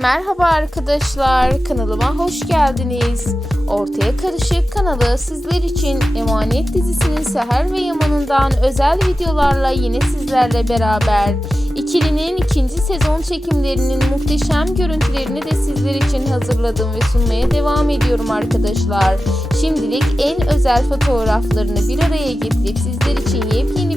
Merhaba arkadaşlar, kanalıma hoş geldiniz. Ortaya Karışık kanalı sizler için Emanet dizisinin Seher ve Yaman'ından özel videolarla yine sizlerle beraber. İkilinin ikinci sezon çekimlerinin muhteşem görüntülerini de sizler için hazırladım ve sunmaya devam ediyorum arkadaşlar. Şimdilik en özel fotoğraflarını bir araya getirip sizler için yepyeni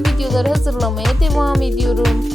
videoları hazırlamaya devam ediyorum.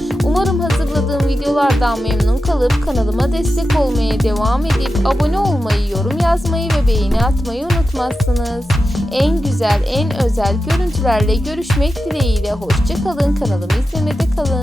Videolardan memnun kalıp kanalıma destek olmaya devam edip abone olmayı, yorum yazmayı ve beğeni atmayı unutmazsınız. En güzel, en özel görüntülerle görüşmek dileğiyle hoşça kalın. Kanalımı izlemede kalın.